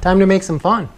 Time to make some fun.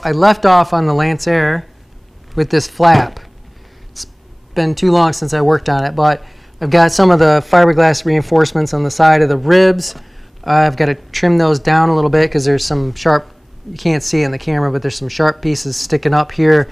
I left off on the Lancair with this flap. It's been too long since I worked on it, but I've got some of the fiberglass reinforcements on the side of the ribs. I've got to trim those down a little bit because there's some sharp, you can't see in the camera, but there's some sharp pieces sticking up here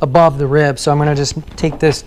above the rib. So I'm going to just take this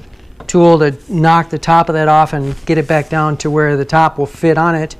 tool to knock the top of that off and get it back down to where the top will fit on it.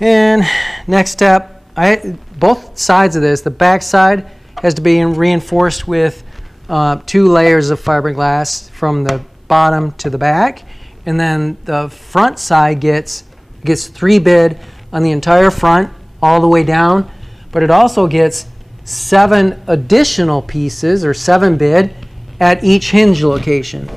And next step, I, both sides of this, the back side has to be reinforced with uh, two layers of fiberglass from the bottom to the back. And then the front side gets, gets three bid on the entire front all the way down, but it also gets seven additional pieces or seven bid at each hinge location.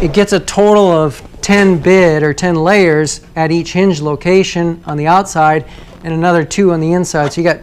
It gets a total of 10 bid or 10 layers at each hinge location on the outside and another two on the inside. So you got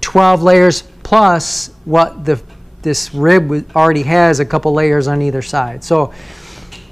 12 layers plus what the this rib already has a couple layers on either side. So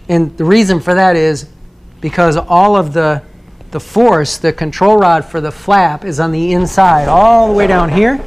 and the reason for that is because all of the the force, the control rod for the flap is on the inside all the way down here.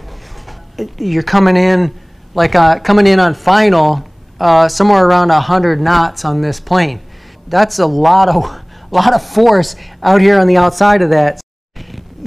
You're coming in like uh, coming in on final uh, somewhere around 100 knots on this plane. That's a lot of, a lot of force out here on the outside of that.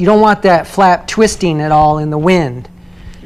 You don't want that flap twisting at all in the wind.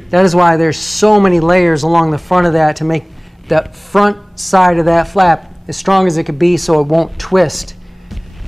That is why there's so many layers along the front of that to make that front side of that flap as strong as it could be so it won't twist.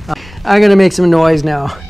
Uh, I'm going to make some noise now.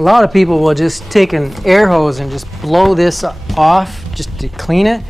a lot of people will just take an air hose and just blow this off just to clean it.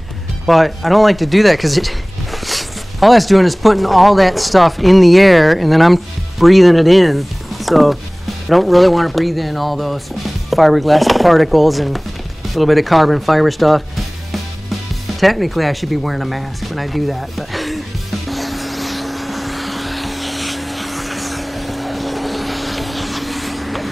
But I don't like to do that because all that's doing is putting all that stuff in the air and then I'm breathing it in. So I don't really want to breathe in all those fiberglass particles and a little bit of carbon fiber stuff. Technically, I should be wearing a mask when I do that, but.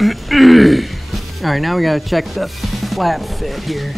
All right, now we gotta check the flap fit here.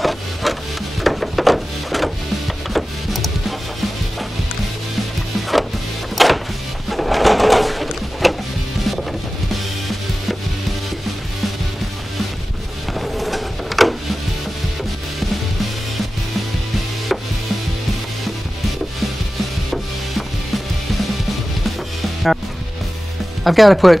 I've got to put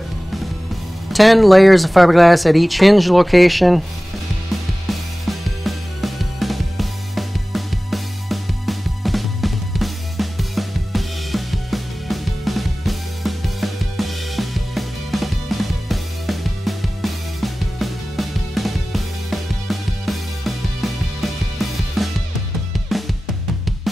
10 layers of fiberglass at each hinge location.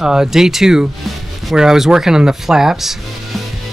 Uh, day two where I was working on the flaps.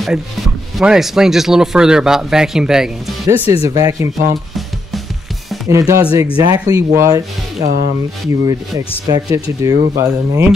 I want to explain just a little further about vacuum bagging. This is a vacuum pump and it does exactly what um, you would expect it to do by the name.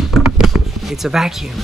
It's a vacuum.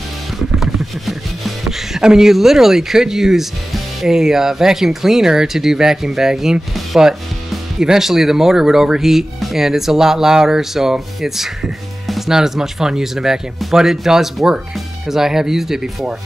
I mean, you literally could use a uh, vacuum cleaner to do vacuum bagging, but eventually the motor would overheat and it's a lot louder, so it's It's not as much fun using a vacuum, but it does work because I have used it before.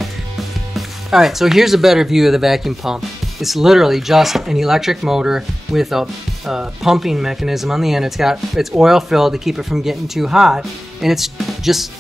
All right, so here's a better view of the vacuum pump. It's literally just an electric motor with a, a pumping mechanism on the end. It's got it's oil filled to keep it from getting too hot, and it's just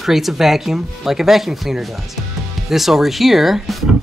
creates a vacuum like a vacuum cleaner does. This over here, you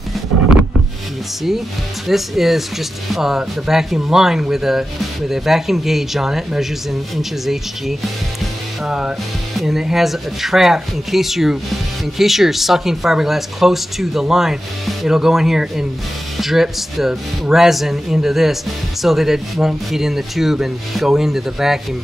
can see, this is just uh, the vacuum line with a with a vacuum gauge on it, measures in inches Hg uh, and it has a trap in case you in case you're sucking fiberglass close to the line it'll go in here and drips the resin into this so that it won't get in the tube and go into the vacuum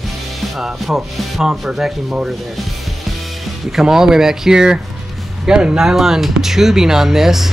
uh, pump, pump or vacuum motor there. You come all the way back here. Got a nylon tubing on this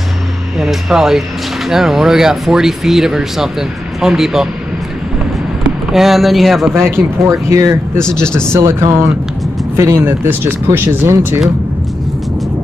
and it's probably I don't know what do we got 40 feet of it or something? Home Depot and then you have a vacuum port here. This is just a silicone fitting that this just pushes into.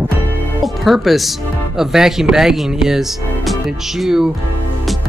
The whole purpose of vacuum bagging is that you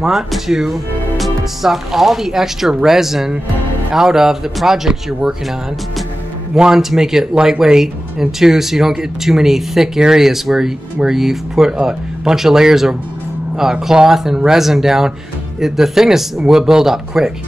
want to suck all the extra resin out of the project you're working on. One, to make it lightweight, and two, so you don't get too many thick areas where you, where you've put a bunch of layers of uh, cloth and resin down. It, the thickness will build up quick.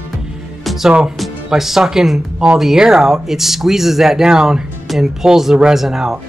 So by sucking all the air out, it squeezes that down and pulls the resin out.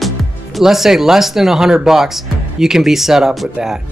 Let's say less than 100 bucks, you can be set up with that.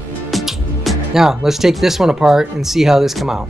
Now, let's take this one apart and see how this come out.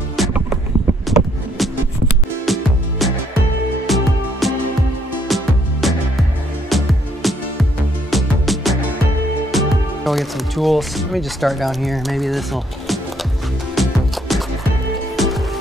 Go get some tools. Let me just start down here. Maybe this will.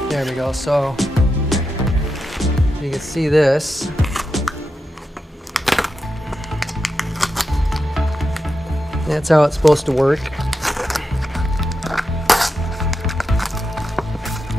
There we go. So you can see this. That's how it's supposed to work.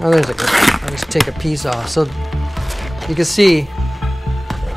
Oh, there's a I'll just take a piece off. So you can see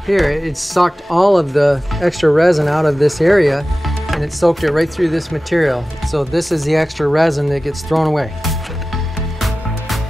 here, it sucked all of the extra resin out of this area and it soaked it right through this material. So this is the extra resin that gets thrown away.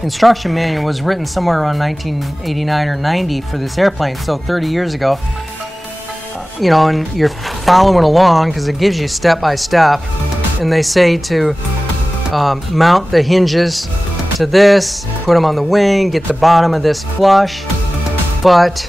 Instruction manual was written somewhere around 1989 or 90 for this airplane, so 30 years ago. Uh, you know, and you're following along because it gives you step by step, and they say to um, mount the hinges to this, put them on the wing, get the bottom of this flush, but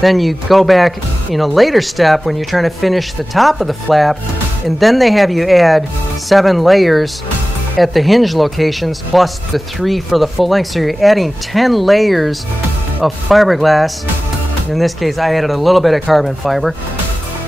then you go back in a later step when you're trying to finish the top of the flap, and then they have you add seven layers at the hinge locations plus the three for the full length. So you're adding 10 layers of fiberglass. In this case, I added a little bit of carbon fiber.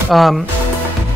Um,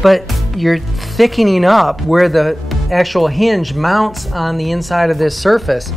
but you're thickening up where the actual hinge mounts on the inside of this surface.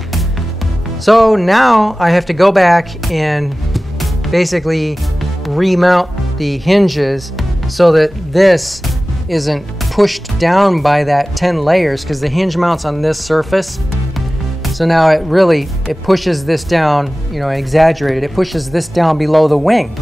So now I have to go back and basically remount the hinges so that this isn't pushed down by that 10 layers because the hinge mounts on this surface. So now it really, it pushes this down, you know, exaggerated, it pushes this down below the wing.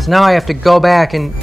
So now I have to go back and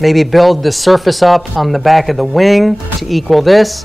maybe build the surface up on the back of the wing to equal this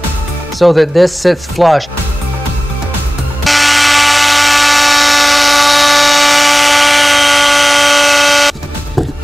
so that this sits flush.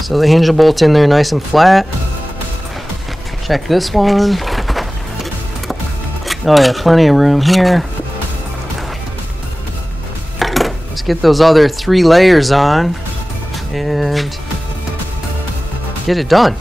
So the hinge bolt's in there nice and flat. Check this one. Oh yeah, plenty of room here. Let's get those other three layers on and get it done.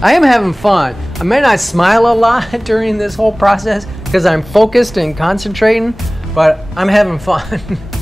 I am having fun. I may not smile a lot during this whole process because I'm focused and concentrating, but I'm having fun.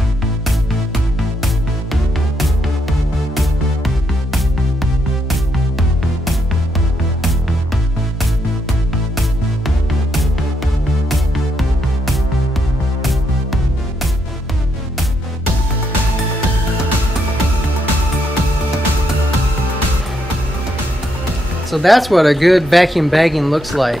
that's what a good vacuum bagging looks like.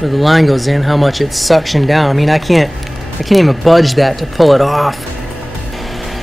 Where the line goes in, how much it's suctioned down. I mean, I can't, I can't even budge that to pull it off.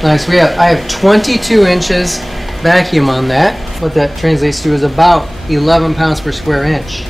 Nice, we have, I have 22 inches vacuum on that. What that translates to is about 11 pounds per square inch.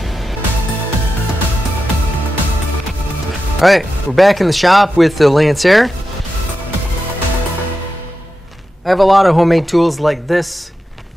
All right, we're back in the shop with the Lancair. I have a lot of homemade tools like this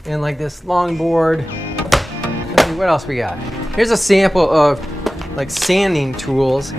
and like this long longboard what else we got? Here's a sample of like sanding tools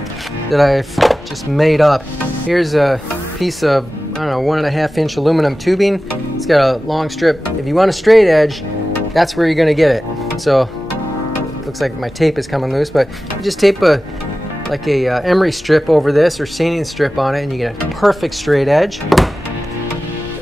that I've just made up. Here's a piece of, I don't know, one and a half inch aluminum tubing. It's got a long strip. If you want a straight edge, that's where you're gonna get it. So, it looks like my tape is coming loose, but you just tape a, like a uh, emery strip over this or sanding strip on it and you get a perfect straight edge.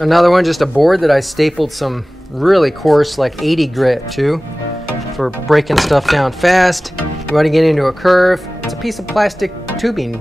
Another one, just a board that I stapled some really coarse like 80 grit to for breaking stuff down fast. You want to get into a curve. It's a piece of plastic tubing.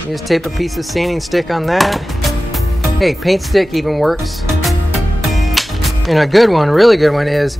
You just tape a piece of sanding stick on that. Hey, paint stick even works. And a good one, really good one is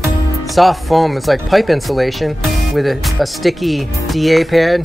soft foam. It's like pipe insulation with a, a sticky DA pad.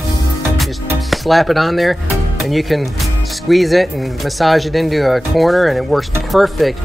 Just slap it on there and you can squeeze it and massage it into a corner and it works perfect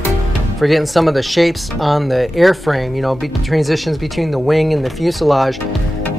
for getting some of the shapes on the airframe, you know, be, transitions between the wing and the fuselage.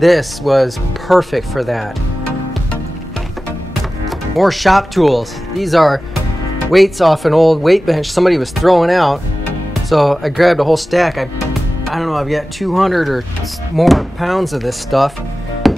This was perfect for that. More shop tools. These are weights off an old weight bench somebody was throwing out. So I grabbed a whole stack. I, I don't know, I've got 200 or more pounds of this stuff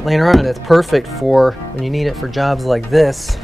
laying around and it's perfect for when you need it for jobs like this.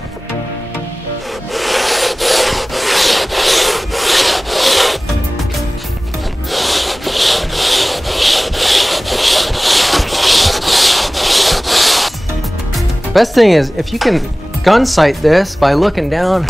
Best thing is if you can gun sight this by looking down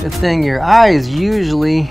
the thing, your eye is usually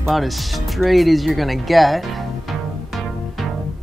about as straight as you're gonna get.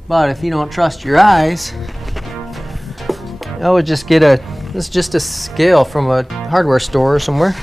But if you don't trust your eyes, oh, I would just get a, this is just a scale from a hardware store or somewhere.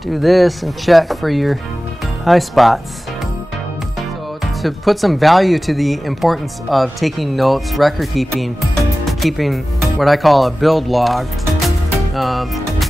Do this and check for your high spots. To put some value to the importance of taking notes, record keeping, keeping what I call a build log, um,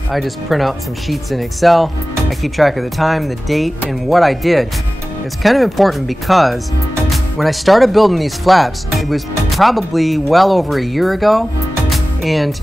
I just print out some sheets in Excel. I keep track of the time, the date, and what I did. It's kind of important because when I started building these flaps, it was probably well over a year ago. And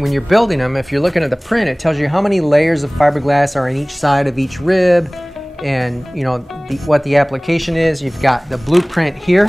when you're building them, if you're looking at the print, it tells you how many layers of fiberglass are on each side of each rib and you know the, what the application is. You've got the blueprint here.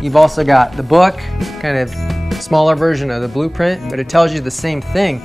You've also got the book, kind of smaller version of the blueprint, but it tells you the same thing.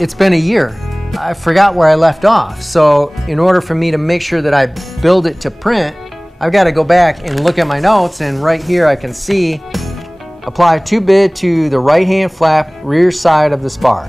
It's been a year. I forgot where I left off. So in order for me to make sure that I build it to print, I've got to go back and look at my notes and right here I can see apply two bid to the right hand flap rear side of the spar.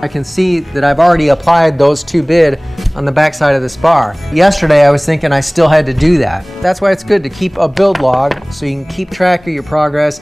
I can see that I've already applied those two bid on the back side of the bar. Yesterday I was thinking I still had to do that. That's why it's good to keep a build log so you can keep track of your progress,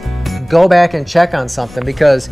go back and check on something because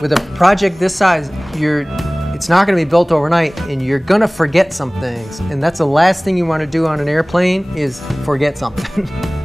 with a project this size, you're it's not going to be built overnight and you're going to forget some things. And that's the last thing you want to do on an airplane is forget something.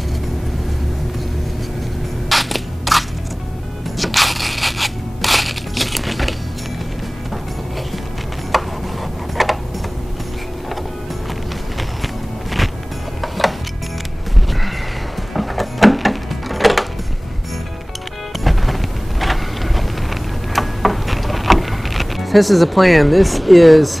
this is a plan. This is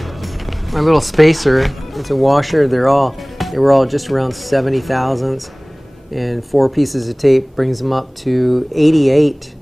my little spacer. It's a washer. They're all, they were all just around 70 thousandths and four pieces of tape brings them up to 88,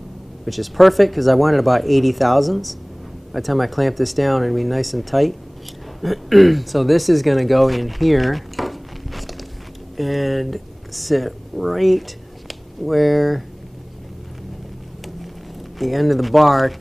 which is perfect because I wanted about 80 thousandths. By the time I clamp this down, it'll be nice and tight. so this is going to go in here and sit right where the end of the bar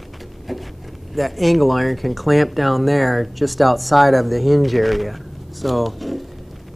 that angle iron can clamp down there just outside of the hinge area. So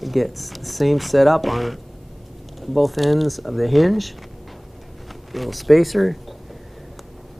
it gets the same setup on both ends of the hinge. Little spacer.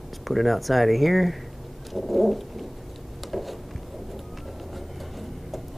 Just put it outside of here.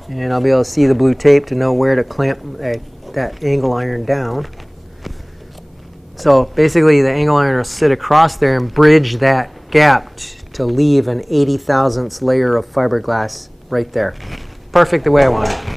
And I'll be able to see the blue tape to know where to clamp that, that angle iron down. So basically the angle iron will sit across there and bridge that gap to leave an 80 thousandths layer of fiberglass right there. Perfect the way I want it.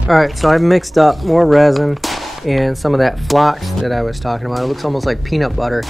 All right, so I've mixed up more resin and some of that flox that I was talking about. It looks almost like peanut butter.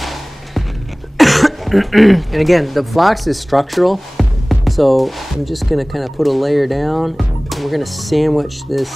and again, the flox is structural. So I'm just gonna kind of put a layer down and we're gonna sandwich this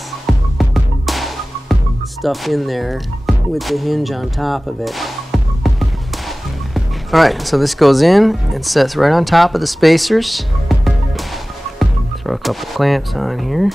stuff in there with the hinge on top of it. All right, so this goes in and sets right on top of the spacers. Throw a couple clamps on here.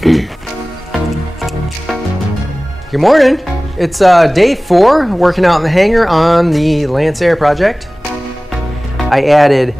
Good morning. It's uh, day four, working out in the hangar on the Lancair project. I added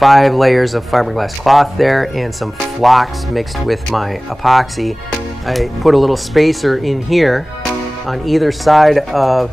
five layers of fiberglass cloth there and some flox mixed with my epoxy. I put a little spacer in here on either side of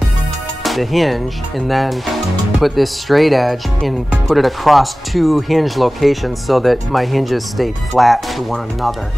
the hinge and then put this straight edge and put it across two hinge locations so that my hinges stayed flat to one another.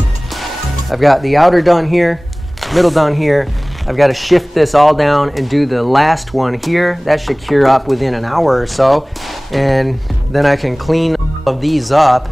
I've got the outer done here, middle done here. I've got to shift this all down and do the last one here. That should cure up within an hour or so. And then I can clean of these up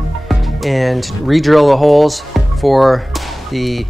and re-drill the holes for the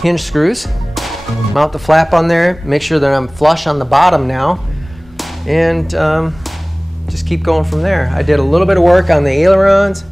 hinge screws. Mount the flap on there, make sure that I'm flush on the bottom now, and um, just keep going from there. I did a little bit of work on the ailerons,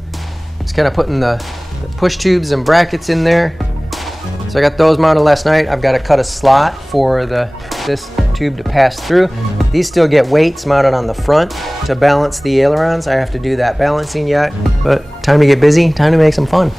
just kind of putting the, the push tubes and brackets in there. So I got those mounted last night. I've got to cut a slot for the this tube to pass through. Mm-hmm. These still get weights mounted on the front to balance the ailerons. I have to do that balancing yet, mm-hmm. but time to get busy, time to make some fun.